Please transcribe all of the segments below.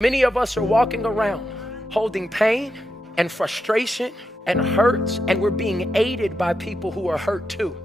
Many of us are walking around holding pain and frustration and hurts, and we're being aided by people who are hurt too.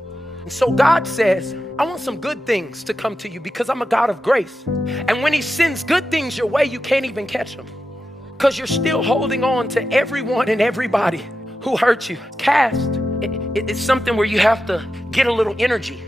And so God says, I want some good things to come to you because I'm a God of grace. And when He sends good things your way, you can't even catch them because you're still holding on to everyone and everybody who hurt you. Cast, it, it, it's something where you have to get a little energy.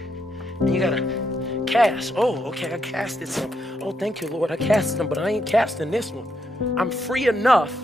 And you gotta cast. Oh, okay, I casted some. Oh, thank you, Lord. I casted them, but I ain't casting this one. I'm free enough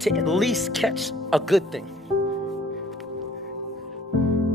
to at least catch a good thing.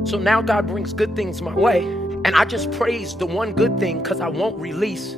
So now God brings good things my way, and I just praise the one good thing because I won't release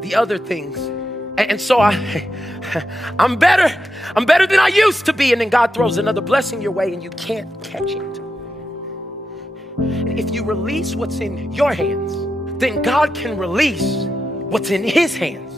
the other things. And, and so I, I'm better. I'm better than I used to be. And then God throws another blessing your way, and you can't catch it. If you release what's in your hands, then God can release what's in His hands.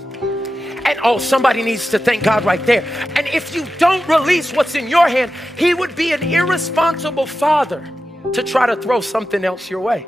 And oh, somebody needs to thank God right there. And if you don't release what's in your hand, He would be an irresponsible father to try to throw something else your way.